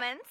comments?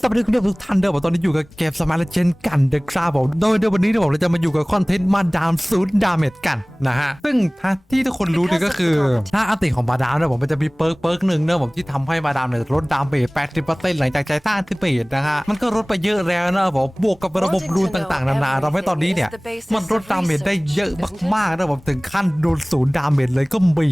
สวัสดีคุณผู้ชมทุกท่านเด้อผมตอนนี้อยู่กับเกมสมาร์ทเจนกันเดอะครับผมโดยเดี๋ยววันนี้เดี๋ยวผมเราจะมาอยู่กับคอนเทนต์มาดามซูดดาเมจกัน นะฮะ ซึ่งถ้าที่ทุกคนรู้เนี่ยก็คือ ถ้าอัติของมาดามเนี่ยผมมันจะมีเปิร์กเปิร์กหนึ่งเนอะผมที่ทำให้มาดามเนี่ยลดดาเมจ80%หลังจากใจต้านที่เมจนะฮะ มันก็ลดไปเยอะแล้วนะผมบวกกับระบบรูนต่างๆนานาทำให้ตอนนี้เนี่ย มันลดดาเมจได้เยอะมากๆนะผมถึงขั้นโดนศูนย์ดาเมจเลยก็มี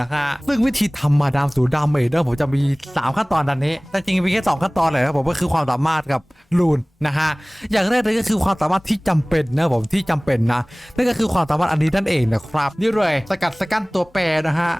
นะฮะ ซึ่งวิธีทำมาดามศูนย์ดาเมจเนี่ยผมจะมี3ขั้นตอนดันนี้ แต่จริงๆมีแค่2ขั้นตอนเลยนะผมก็คือความสามารถกับรูนนะฮะ อย่างแรกเลยก็คือความสามารถที่จำเป็นนะผมที่จำเป็นนะนั่นก็คือความสามารถอันนี้นั่นเองนะครับ นี่เลยสกัดสกั้นตัวแปรนะฮะ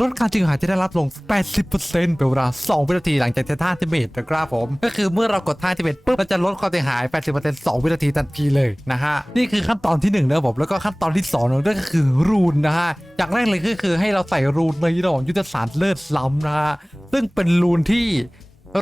ลดการจึงหายจะได้รับลง 80%เป็นเวลา2วินาทีหลังจากเทท่าทิเมตนะครับผม ก็คือเมื่อเรากดท่าทิเมตปุ๊บเราจะลดความเสียหาย 80% 2 วินาทีทันทีเลยนะฮะ นี่คือขั้นตอนที่1นะผมแล้วก็ขั้นตอนที่2นั่นก็คือรูนนะฮะอย่างแรกเลยก็คือให้เราใส่รูนในระบบยุทธศาสตร์เลิศล้ำนะฮะซึ่งเป็นรูนที่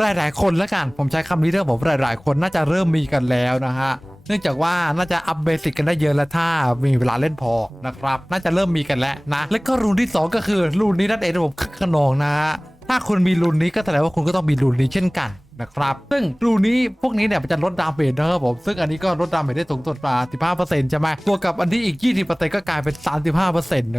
หลาย ๆ คนแล้วกัน ผมใช้คำนี้เรื่องผมหลาย ๆ คนน่าจะเริ่มมีกันแล้วนะฮะ นื่องจากว่าน่าจะอัปเบสิกกันได้เยอะแล้วถ้ามีเวลาเล่นพอนะครับ น่าจะเริ่มมีกันแล้วนะ แล้วก็รูนที่ 2 ก็คือรูนนี้นั่นเองนะผมคึกขนองนะฮะถ้าคุณมีรูนนี้ก็แสดงว่าคุณก็ต้องมีรูนนี้เช่นกันนะครับซึ่งรูนนี้พวกนี้เนี่ยมันจะลดดาเมจนะครับผมซึ่งอันนี้ก็ลดดาเมจได้สูงสุดมา15%ใช่ไหมบวกกับอันที่อีก 20%ก็กลายเป็น 35%น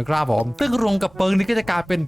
ะครับผมซึ่งรวมกับเปิงนี้ก็จะกลายเป็น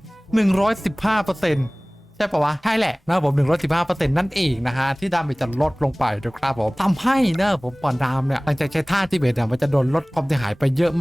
115% ใช่ปะวะ ใช่แหละนะครับผม115%นั่นเองนะฮะ ที่ดาเมจจะลดลงไปนะครับผมทำให้นะผมปอนดามเนี่ยหลังจากใช้ท่าที่เบสเนี่ยมันจะโดนลดความเสียหายไปเยอะ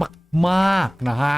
มากๆนะฮะ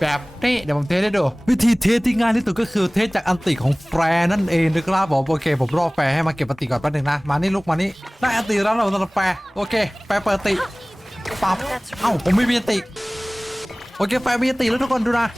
แบบนี้เดี๋ยวผมเทสให้ดู วิธีเทสที่ง่ายที่สุดก็คือเทสจากอันติของแฟร์นั่นเองนะครับผมโอเค ผมรอแฟร์ให้มาเก็บอันติก่อนแป๊บนึงนะ มานี่ลูกมานี่ได้อันติแล้วเราสำหรับแฟร์โอเคแฟร์เปิดติปั๊บเอ้าผมไม่มีอันติโอเคแฟร์มีอันติแล้วทุกคนดูนะ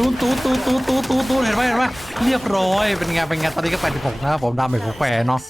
ตูนตูนตูนตูนตูนตูนตูนเห็นไหมเห็นไหมเรียบร้อยเป็นไงเป็นไงตอนนี้ก็ไปที่ผมนะครับผมดาเมจของแฟร์เนาะ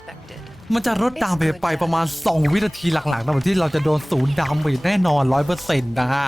มันจะลดดาเมจไปประมาณ 2 วินาทีหลังๆนะผมที่เราจะโดนศูนย์ดาเมจแน่นอน100%นะฮะ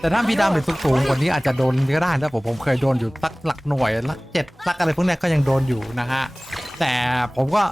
แต่ถ้ามีดาเมจสูงๆกว่านี้อาจจะโดนก็ได้นะผมผมเคยโดนอยู่สักหลักหน่วยหลักเจ็ดหลักอะไรพวกนี้ก็ยังโดนอยู่นะฮะแต่ผมก็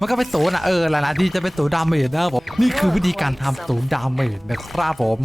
มันก็ไปศูนย์อะเออหลายๆที่จะไปศูนย์ดาเมจนะครับผมนี่คือวิธีการทำศูนย์ดาเมจนะครับผม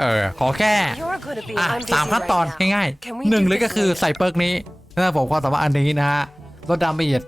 เออ ขอแค่ You're gonna be อะ I'm สาม busy ขั้นตอน right now. ง่าย Can we ๆหนึ่ง do เลยก็ this คือ later? ใส่เปิร์กนี้นะครับผมความสามารถอันนี้นะฮะลดดาเมจ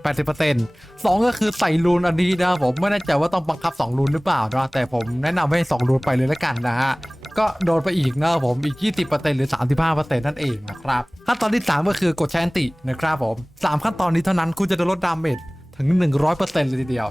80%สองก็คือใส่รูนอันนี้นะครับผมไม่แน่ใจว่าต้องบังคับ 2 รูนหรือเปล่านะแต่ผมแนะนำให้ 2 รูนไปเลยแล้วกันนะฮะก็โดนไปอีกนะครับผมอีก 20%หรือ 35%นั่นเองนะครับขั้นตอนที่ 3 ก็คือกดใช้อันตินะครับผม 3 ขั้นตอนนี้เท่านั้นคุณจะได้ลดดาเมจถึง 100%เลยทีเดียว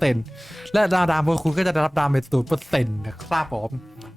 115%และดาดามคุณก็จะได้รับดาเมจ0%นะครับผม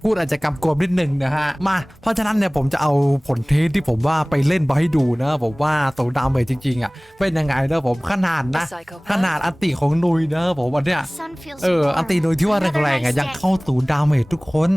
พูดอาจจะกำกวมนิดนึงนะฮะ มา เพราะฉะนั้นเนี่ยผมจะเอาผลเทสที่ผมว่าไปเล่นมาให้ดูนะ ผมว่าตัวดาเมจจริงๆอะเป็นยังไงนะผมขนาดนะ The psychopath. ขนาดอันติของนุยนะผมอันเนี้ย Sun feels เออ warm. อันตีโดยที่ว่าแรงๆอะ Another ยัง nice เข้าศูนย์ดาเมจทุกคน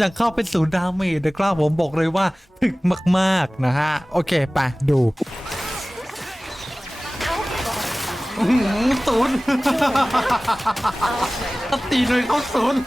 ยังเข้าเป็นศูนย์ดาเมจนะครับผมบอกเลยว่าถึกมาก ๆ นะฮะ โอเค ไป ดู อื้อหือศูนย์อันตีโดยเข้าศูนย์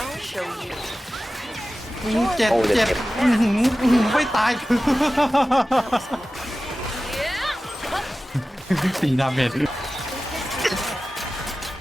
I'll show you. เจ็ดเจ็ดอื้อหืออื้อหือไม่ตาย สี่ดาเมจ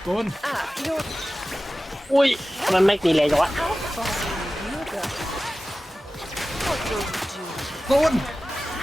กุน Ah, you're อุ้ยมันไม่ตีแรงจังวะ how far can you go? What will you do? กุน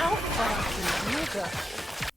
How far can you go?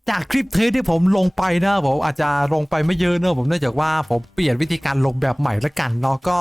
จากคลิปเทสที่ผมลงไปนะผมอาจจะลงไปไม่เยอะเนอะผมเนื่องจากว่าผมเปลี่ยนวิธีการลงแบบใหม่ละกันเนาะก็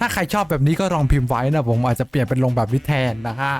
ถ้าใครชอบแบบนี้ก็ลองพิมพ์ไว้นะผมอาจจะเปลี่ยนเป็นลงแบบนี้แทนนะฮะ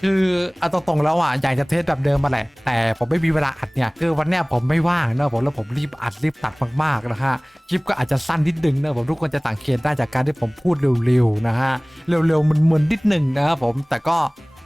คือเอาตรงๆแล้วอะอยากจะเทสแบบเดิมมาแหละ แต่ผมไม่มีเวลาอัดเนี่ยคือวันเนี้ยผมไม่ว่างนะผมแล้วผมรีบอัดรีบตัดมากๆนะฮะคลิปก็อาจจะสั้นนิดนึงนะผมทุกคนจะสังเกตได้จากการที่ผมพูดเร็วๆนะฮะเร็วๆมันมึนนิดนึงนะครับผมแต่ก็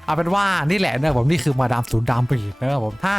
เอาเป็นว่านี่แหละนะผมนี่คือมาดามศูนย์ดามปีดนะครับผมถ้า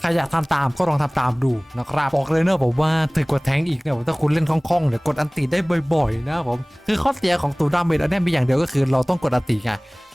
ใครอยากทำตามก็ลองทำตามดูนะครับบอกเลยเนอะผมว่าถึงกว่าแทงอีกเนี่ยถ้าคุณเล่นคล่องๆเดี๋ยวกดอันติได้บ่อยๆนะครับผมคือข้อเสียของตัวดามเมจอันเนี้ยมีอย่างเดียวก็คือเราต้องกดอันติไง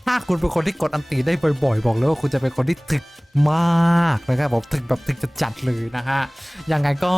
ถ้าคุณเป็นคนที่กดอันติได้บ่อยๆ บอกเลยว่าคุณจะเป็นคนที่ถึกมากนะครับผมถึกแบบถึกจัดเลยนะฮะยังไงก็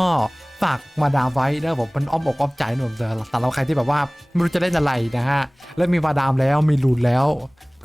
ฝากมาดามไว้นะผมมันอ้อมอกอ้อมใจหนุ่มเจอแต่เราใครที่แบบว่าไม่รู้จะเล่นอะไรนะฮะแล้วมีมาดามแล้วมีรูนแล้ว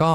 ก็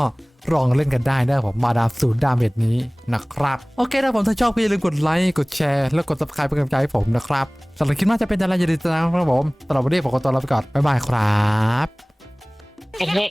ลองเล่นกันได้นะครับผมมาดามศูตรดาเมจนี้นะครับ โอเคนะผมถ้าชอบก็อย่าลืมกดไลค์กดแชร์แล้วกด subscribe เป็นกำลังใจให้ผมนะครับสำหรับคลิปหน้าจะเป็นอะไรอย่าลืมติดตามนะครับผมสำหรับวันนี้ผมขอตัวลาไปก่อนบ๊ายบายครับ